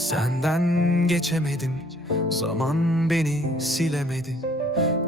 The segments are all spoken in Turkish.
Senden geçemedim Zaman beni silemedi.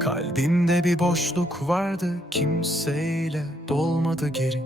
Kalbimde bir boşluk vardı Kimseyle dolmadı geri.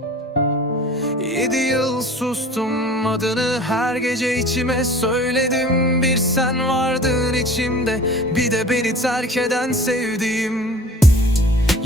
Yedi yıl sustum adını her gece içime söyledim. Bir sen vardın içimde bir de beni terk eden sevdiğim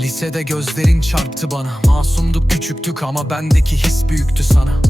Lisede gözlerin çarptı bana. Masumduk küçüktük ama bendeki his büyüktü sana.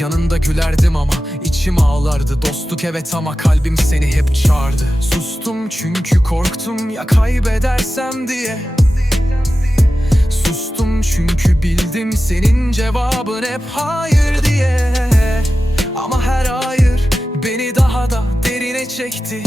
Yanında gülerdim ama içim ağlardı. Dostluk evet ama kalbim seni hep çağırdı. Sustum çünkü korktum ya kaybedersem diye. Sustum çünkü bildim senin cevabın hep hayır diye. Ama her hayır beni daha da derine çekti.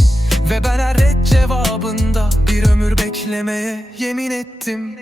Ve ben her red ömür beklemeye yemin ettim.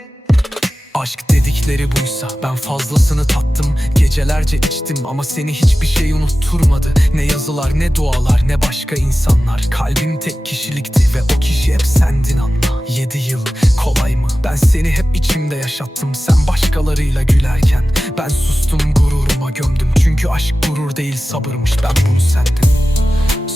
Aşk dedikleri buysa ben fazlasını tattım. Gecelerce içtim ama seni hiçbir şey unutturmadı. Ne yazılar ne dualar ne başka insanlar. Kalbim tek kişilikti ve o kişi hep sendin anla. Yedi yıl kolay mı? Ben seni hep içimde yaşattım. Sen başkalarıyla gülerken Ben sustum gururuma gömdüm. Çünkü aşk gurur değil sabırmış. Ben bunu sendim.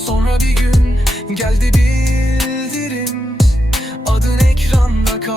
Sonra bir gün geldi bildirim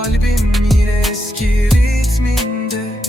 kalbim yine eski ritminde.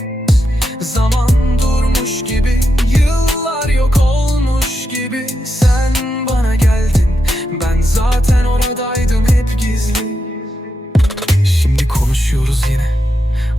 Zaman durmuş gibi yıllar yok olmuş gibi. Sen bana geldin ben zaten oradaydım hep gizli. Şimdi konuşuyoruz yine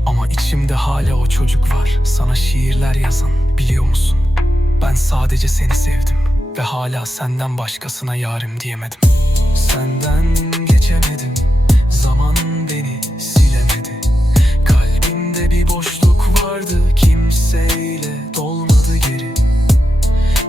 ama içimde hala o çocuk var. Sana şiirler yazan biliyor musun? Ben sadece seni sevdim Ve hala senden başkasına yarim diyemedim. Senden geçemedim Zaman beni silemedi. Kalbimde bir boşluk vardı Kimseyle dolmadı geri.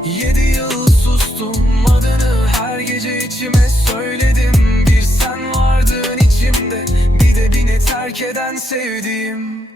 Yedi yıl sustum adını her gece içime söyledim. Bir sen vardın içimde bir de beni terk eden sevdiğim.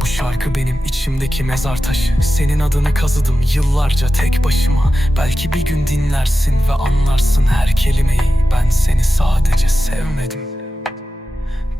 Bu şarkı benim içimdeki mezar taşı. Senin adını kazıdım yıllarca tek başıma. Belki bir gün dinlersin ve anlarsın her kelimeyi. Ben seni sadece sevmedim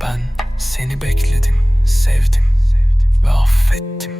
Ben seni bekledim, sevdim ve affettim